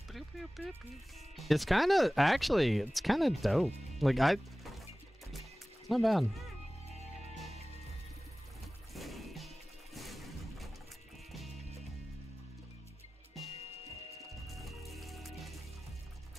It's kind of, actually, it's kind of dope. Like, I, it's not bad.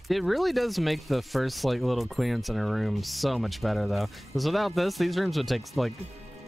It really does make the first like little clearance in a room so much better though. Because without this, these rooms would take like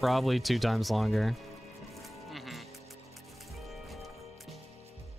probably two times longer.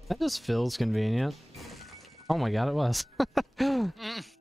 That just feels convenient. Oh my god, it was. Mm.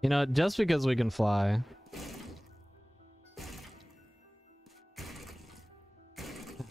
You know, just because we can fly.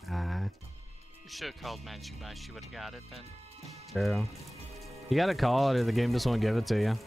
Ah. You should have called Magic Mush. You would have got it then. True. You gotta call it or the game just won't give it to you.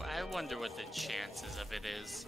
I wonder what the chances of it is.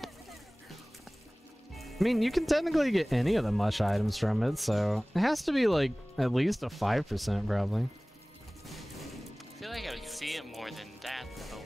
I mean, you can technically get any of the mush items from it, so it has to be like at least a 5% probably. I feel like I would see it more than that though.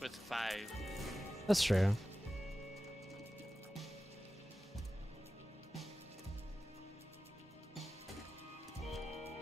With five. That's true.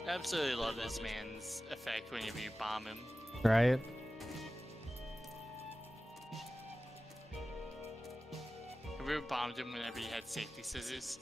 I absolutely love this man's effect whenever you bomb him. Right? Have you ever bombed him whenever you had safety scissors?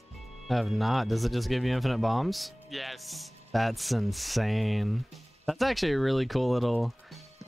I have not. Does it just give you infinite bombs? Yes. That's insane. That's actually a really cool little...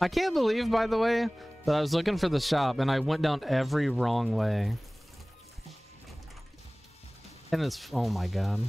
I can't believe, by the way, that I was looking for the shop and I went down every wrong way. And it's... Oh my god.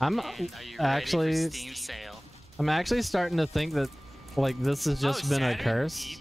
I'm And are you ready actually... for Steam sale? I'm actually starting to think that, like, this has oh, just Oh, been a Saturn curse.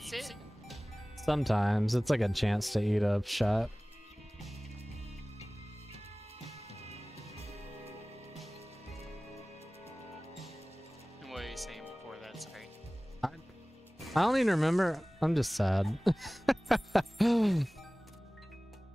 Eats it? Sometimes. It's like a chance to eat a shot. What were you saying before that? Sorry. I don't even remember. I'm just sad.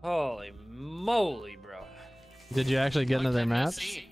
Holy moly, bro. Did you actually get into their match?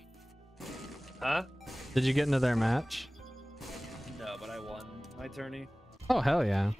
Huh? Did you get into their match? No, but I won my tourney. Oh, hell yeah.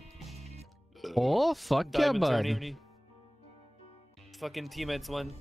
Oh, fuck yeah, bud. Fucking teammates went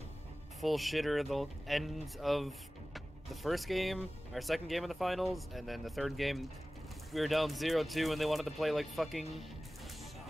full shitter the end of the first game, our second game in the finals, and then the third game we were down 0-2 and they wanted to play like fucking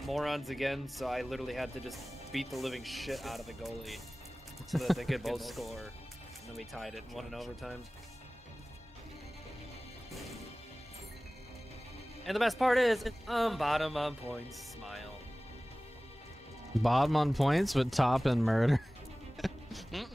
morons again, so I literally had to just beat the living shit out of the goalie so that they could both score. And then we tied it and won in overtime. And the best part is, I'm um, bottom on points. Smile. Bottom on points, but top in murder. Mm.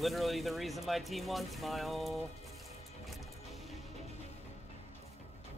Literally the reason my team won. Smile.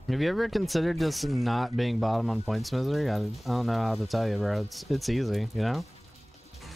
Have you ever considered just not being bottom on points misery? I, I don't know how to tell you, bro. It's it's easy, you know?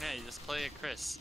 Yeah, you just play a Chris.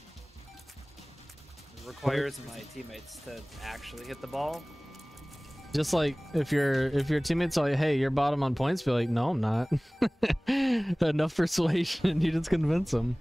It requires my teammates to actually hit the ball. Just like if your if your teammates are like, hey, you're bottom on points, be like, no, I'm not. Enough persuasion, you just convince them.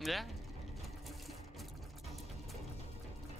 Yeah.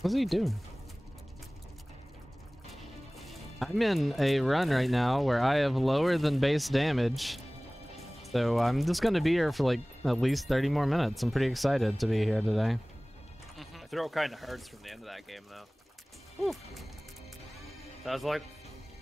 What's he doing? I'm in a run right now where I have lower than base damage. So I'm just gonna be here for like at least 30 more minutes. I'm pretty excited to be here today. Mm-hmm. I throw kind of hurts from the end of that game though. Whew. So I was like,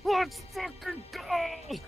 let's fucking go!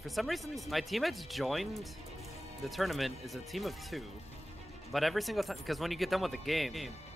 For some reason, my teammates joined the tournament as a team of two, but every single time, because when you get done with the game,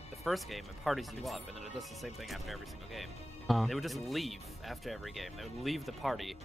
the first game, it parties you up, and then it does the same thing after every single game. Huh. They would just leave after every game. They would leave the party.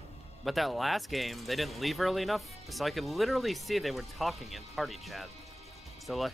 But that last game, they didn't leave early enough, so I could literally see they were talking in party chat. So like,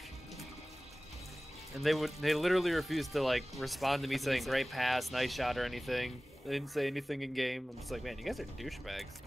and they would they literally refused to like respond to me saying great pass, nice shot, or anything. They didn't say anything in game. I'm just like, man, you guys are douchebags.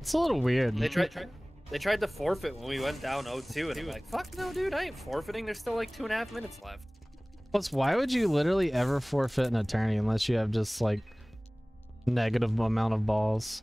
It's a little weird. They tried, tried they tried to forfeit when we went down 0-2, and I'm like, fuck no, dude, I ain't forfeiting. There's still like two and a half minutes left. Plus, why would you literally ever forfeit an attorney unless you have just like negative amount of balls?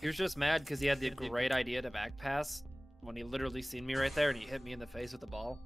He was just mad because he had the great idea to back pass when he literally seen me right there and he hit me in the face with the ball.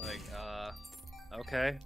Like, uh, okay.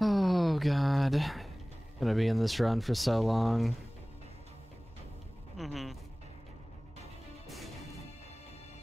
Oh god. Gonna be in this run for so long. Mm-hmm.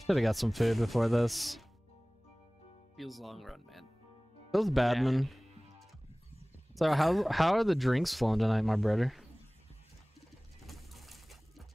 Should have got some food before this. Feels long run, man. Those badman. So how how are the drinks flowing tonight, my brother?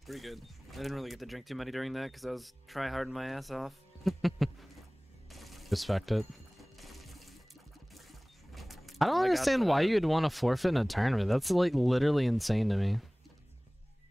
Pretty good. I didn't really get to drink too many during that because I was try harding my ass off. Respect it. I don't I got understand why you'd want to forfeit in a tournament. That's like literally insane to me.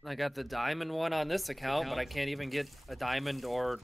I got the diamond one on this account, but. I can't even get a diamond or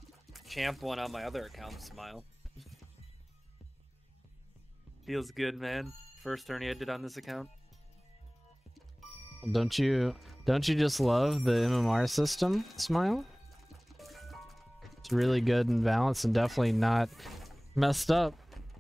champ one on my other account. Smile. Feels good, man. First tourney I did on this account. Don't you don't you just love the MMR system, Smile? It's really good and balanced and definitely not messed up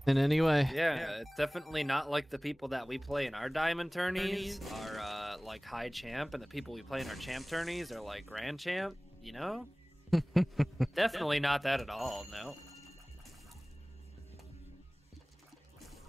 in any way. Yeah, it's definitely not like the people that we play in our diamond tourneys are uh, like high champ, and the people we play in our champ tourneys are like grand champ. You know? definitely not that at all. No.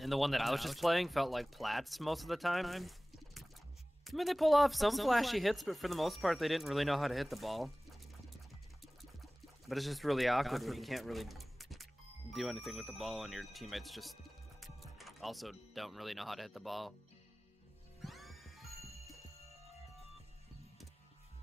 And the one that I was just playing felt like plats most of the time. I mean, they pull off some Some flashy fla- hits, but for the most part, they didn't really know how to hit the ball. But it's just really awkward when you can't really do anything with the ball, and your teammates just also don't really know how to hit the ball.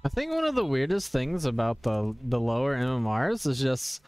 I think one of the weirdest things about the the lower MMRs is just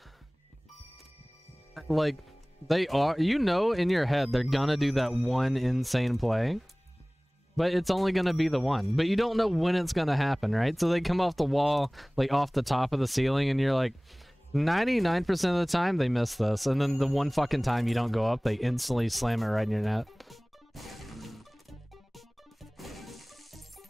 like they are you know in your head they're gonna do that one insane play. But it's only gonna be the one. But you don't know when it's gonna happen, right? So they come off the wall, like off the top of the ceiling, and you're like 99% of the time they miss this. And then the one fucking time you don't go up, they instantly slam it right in your net.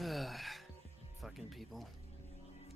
Fucking people.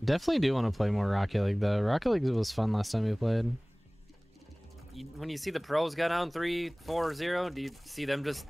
Definitely do want to play more Rocket League though. Rocket League was fun last time we played. You, when you see the pros go down 3 4 0, do you see them just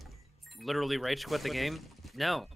literally rage quit the game? No.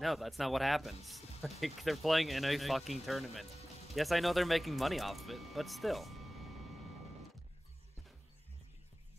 No, that's not what happens. Like, they're playing in a fucking tournament. Yes, I know they're making money off of it, but still.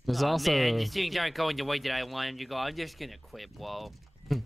There's Aw, also Man, these things aren't going the way that I want them to go. I'm just gonna quit, whoa. Hmm.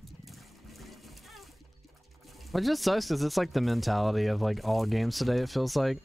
What just sucks is it's like the mentality of like all games today. It feels like,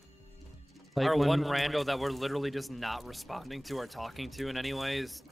like Our one rando that we're literally just not responding to or talking to in any ways,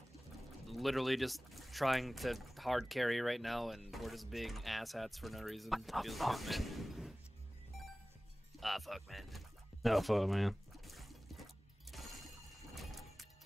literally just trying to hard carry right now, and we're just being asshats for no reason. Feels good, man. Ah, fuck, man. Oh fuck, man.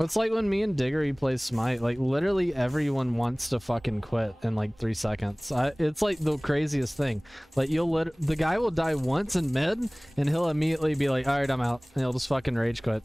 It's like when me and Diggory play Smite. Like literally everyone wants to fucking quit in like three seconds. I, it's like the craziest thing. Like you'll lit- the guy will die once in mid, and he'll immediately be like, "All right, I'm out," and he'll just fucking rage quit.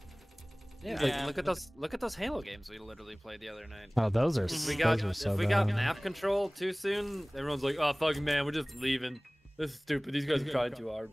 Yeah, Like- like, look at those look at those Halo games we literally played the other night. Oh, those are If we those got are so if we bad. got map control too soon, everyone's like, "Oh fucking man, we're just leaving. This is stupid. These guys are trying too hard."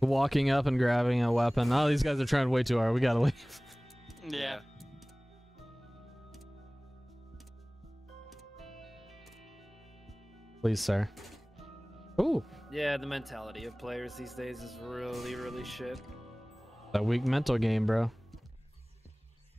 Walking up and grabbing a weapon. Oh, these guys are trying way too hard. We gotta leave. Yeah. Please, sir. Ooh, Yeah, the mentality of players these days is really, really shit. that weak mental game, bro.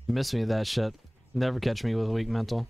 Miss me that shit. Never catch me with a weak mental.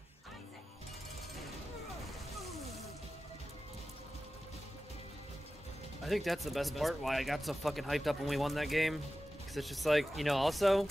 I think that's the best part why I got so fucking hyped up when we won that game. Because it's just like, you know, also,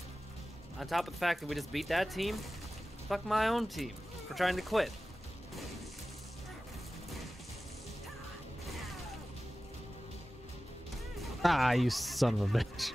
on top of the fact that we just beat that team, fuck my own team for trying to quit. Ah, you son of a bitch.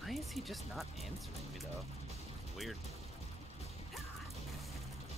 Why is he just not answering me, though? Weird.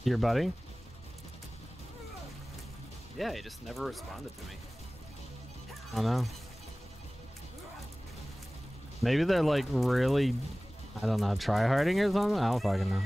Your buddy? Yeah, he just never responded to me. I don't know. Maybe they're like really, I don't know, try harding or something. I don't fucking know.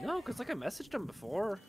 No, because like I messaged him before,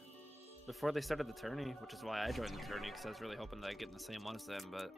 before they started the tourney, which is why I joined the tourney because I was really hoping that I'd get in the same one as them, but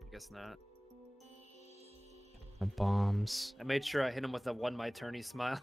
I guess not. Bombs. I made sure I hit him with a one my tourney smile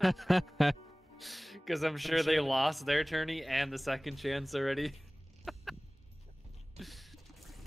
because I'm sure they lost their tourney and the second chance already.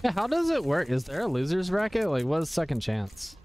Yeah, how does it work? Is there a loser's bracket? Like, what is second chance?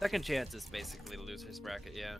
Second chance is basically the loser's bracket, yeah.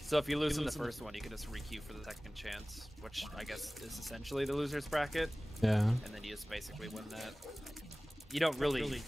So if you lose in the lose the- first one, you can just requeue for the second chance, which I guess is essentially the loser's bracket, Yeah. and then you just basically win that. You don't really,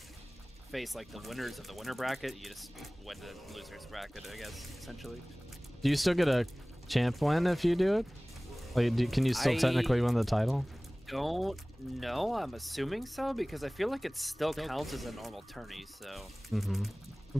face like the winners of the winner bracket. You just win the loser's bracket, I guess, essentially. Do you still get a champ win if you do it? Like, do, can you still I- technically win the title? Don't know. I'm assuming so because I feel like it still counts as a normal tourney. So. Mm-hmm.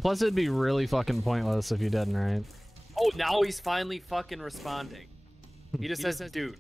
Plus, it'd be really fucking pointless if you didn't, right? Oh, now he's finally fucking responding. He just says, "Dude."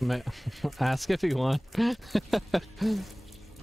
Ask if he won.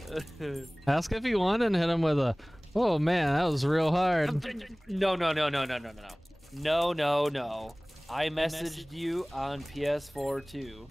Ask if he won and hit him with a, oh man, that was real hard. No, no, no, no, no, no, no, no. No, no, no. I messaged you on PS4 too.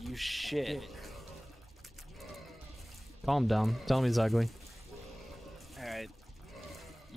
You shit. Calm down. Tell him he's ugly. Alright.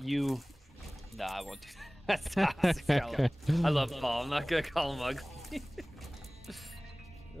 You. Nah, I won't do that. That's toxic. I love Paul. I'm not gonna call him ugly.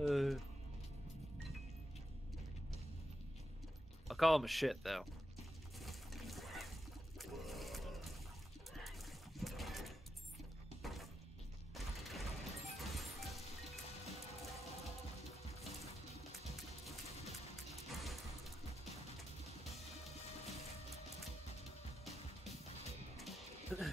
uh, I'll call him a shit though.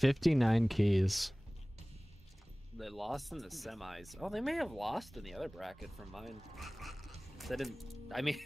59 keys. They lost in the semis. Oh, they may have lost in the other bracket from mine. They didn't. I mean,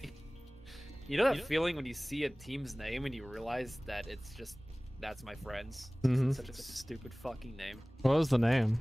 you know that feeling when you see a team's name and you realize that it's just that's my friends. It's Mhm. Such a stupid fucking name. What was the name?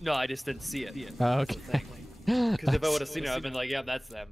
No, I just didn't see it. Oh, okay. thing. Because if I would have seen it, I'd been like, yeah, that's them.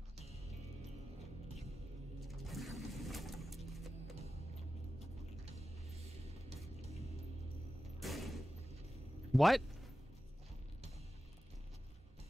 What?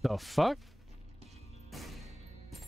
The fuck?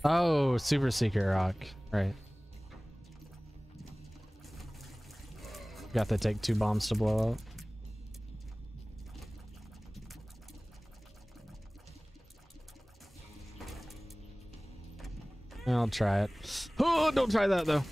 Oh, Super Secret Rock. Right. Got to take two bombs to blow up. I'll try it. Oh, don't try that though.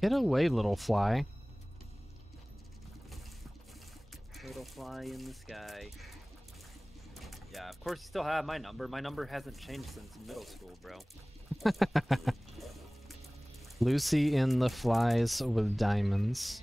Get away, little fly. Little fly in the sky. Yeah, of course you still have my number. My number hasn't changed since middle school, bro. Lucy in the flies with diamonds.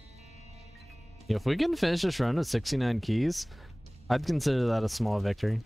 If we can finish this run with 69 keys, I'd consider that a small victory.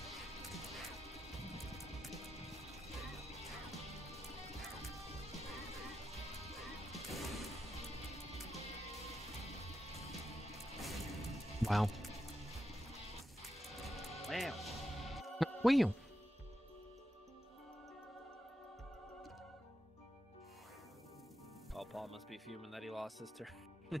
His turn.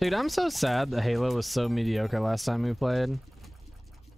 Dude, I'm so sad that Halo was so mediocre last time we played.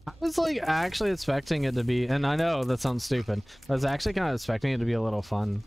I was like actually expecting it to be, and I know that sounds stupid. I was actually kind of expecting it to be a little fun.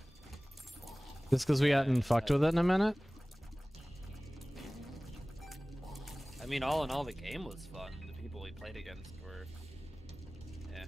Just because we hadn't fucked with it in a minute. Mean, all in all, the game was fun. The people we played against were, yeah.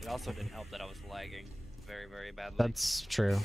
It also didn't help that I was lagging very, very badly. That's true.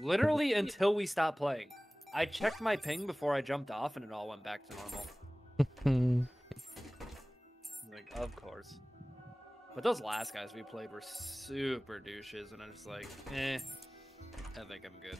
literally until we stopped playing. I checked my ping before I jumped off, and it all went back to normal. Like, of course. But those last guys we played were super douches, and I'm just like, eh. I think I'm good.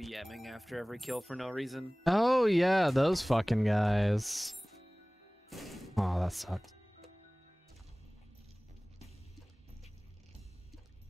BMing after every kill for no reason. Oh yeah, those fucking guys. Oh, that sucks.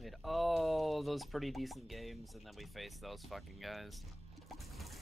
Made all those pretty decent games, and then we faced those fucking guys.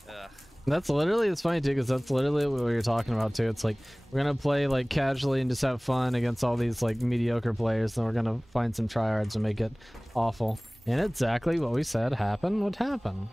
Ugh. That's literally it's funny too because that's literally what we were talking about too. It's like we're gonna play like casually and just have fun against all these like mediocre players, and we're gonna find some tryhards and make it awful. And exactly what we said happened would happen.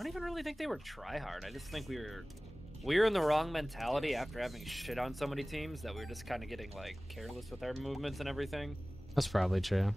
I don't even really think they were tryhard. I just think we were we were in the wrong mentality after having shit on so many teams that we were just kind of getting like careless with our movements and everything. That's probably true.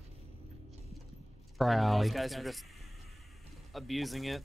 Try And alley. Those guys were just abusing it.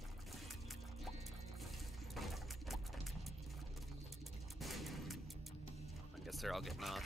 I guess they're all getting off.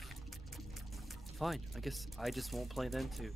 Fine. I guess I just won't play them too.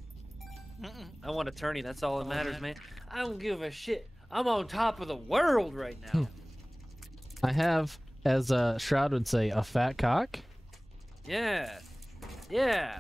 Mm-mm. I want a tourney. That's all that All matters, that- man. I don't give a shit. I'm on top of the world right now. I have, as uh, Shroud would say, a fat cock. yeah. Yeah.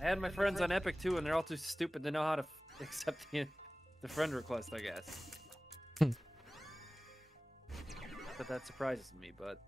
I had my friends on Epic too, and they're all too stupid to know how to f- accept the, the friend request, I guess. Hmm. but that surprises me, but.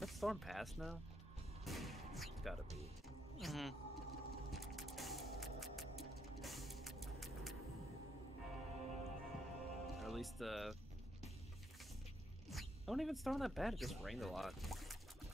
That storm past now? It's gotta be. Mhm. Or at least uh don't even storm that bad, it just rained a lot.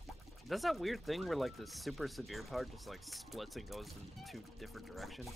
It does that weird thing where like the super severe part just like splits and goes in two different directions.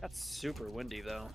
Got super windy though.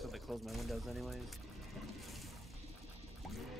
So they close my windows anyways.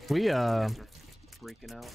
We uh, Guys freaking out.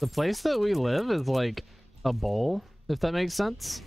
The place that we live is like a bowl, if that makes sense.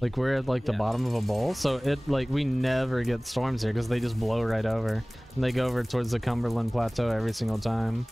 Like we're at like the bottom of a bowl, so it like we never get storms here because they just blow right over, and they go over towards the Cumberland Plateau every single time.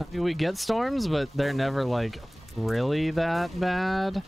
I mean, we get storms, but they're never like really that bad.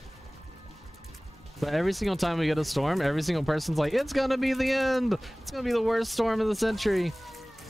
But every single time we get a storm, every single person's like, "It's gonna be the end. It's gonna be the worst storm of the century."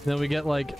then we get like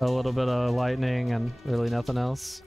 a little bit of lightning and really nothing else.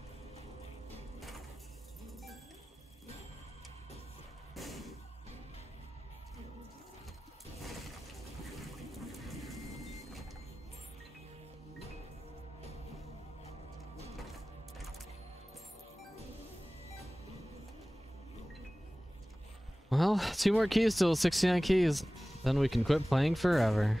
Well, two more keys till 69 keys. Then we can quit playing forever.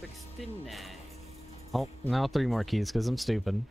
69. Oh, now three more keys because I'm stupid.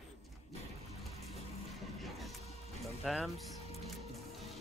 Sometimes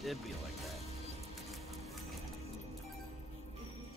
it'd be like that.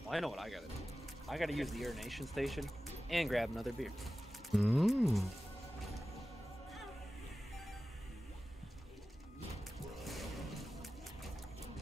Well, I know what I gotta do. I gotta use the urination station and grab another beer. Mmm.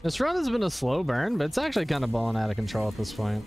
This run has been a slow burn, but it's actually kind of balling out of control at this point.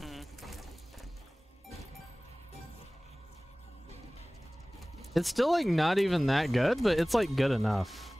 Mhm. It's still like not even that good, but it's like good enough.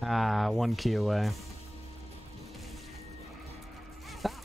Ah, one key away.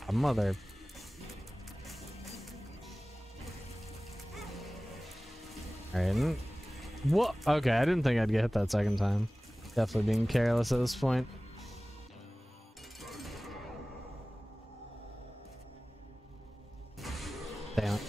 Ah, mother. Alright. What? Okay, I didn't think I'd get hit that second time. Definitely being careless at this point. Damn.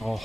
Oh.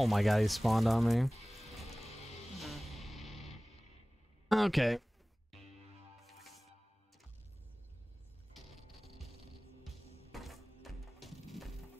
Oh my god, he spawned on me. Okay.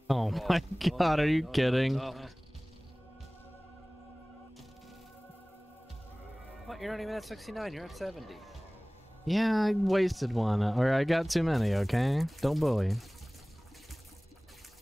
Oh, oh my oh, god, are oh, you kidding? What? You're not even at 69. You're at 70. Yeah, I wasted one, or I got too many, okay? Don't bully.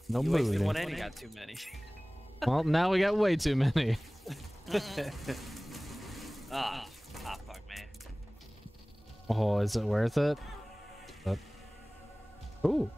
No you wasted bullying. one and you got too many. Well, now we got way too many. ah, ah, fuck, man. Oh, is it worth it? But... Ooh.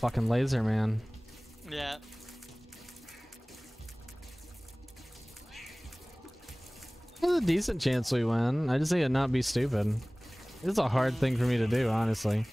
Fucking laser man. Yeah. There's a decent chance we win. I just need to not be stupid. It's a hard thing for me to do, honestly.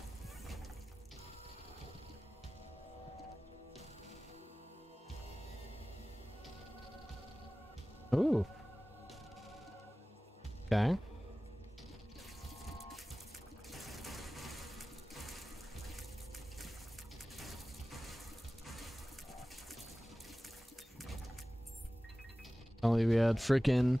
Freaking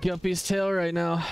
Guppy's tail right now.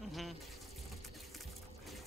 hmm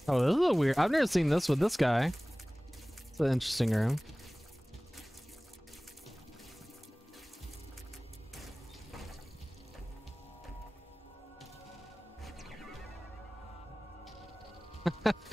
Oh, this is a weird. I've never seen this with this guy. It's an interesting room.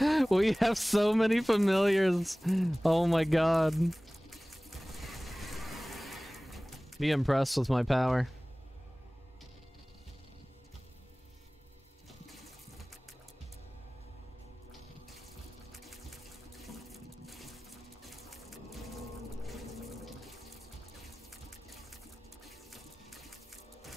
we have so many familiars. Oh my god. Be impressed with my power.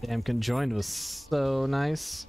Damn, conjoined was so nice.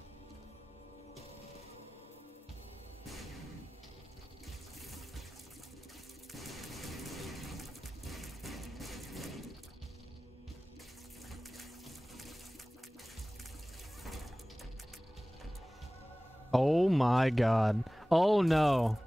God. Oh no.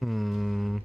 Hmm.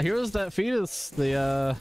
Here's that fetus, the uh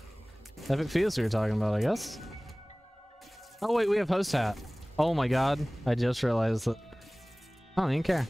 Epic fetus we were talking about, I guess. Oh wait, we have host hat. Oh my god, I just realized that. I don't even care.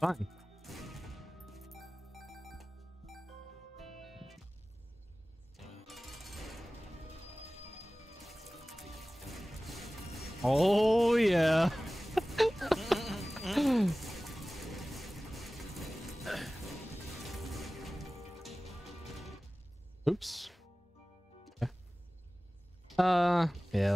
Fine.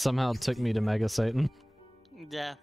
Somehow took me to Mega Satan. Yeah.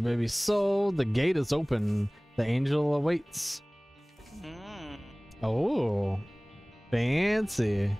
Baby soul, the gate is open. The angel awaits. Mm. Oh, fancy.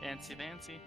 Fancy, fancy.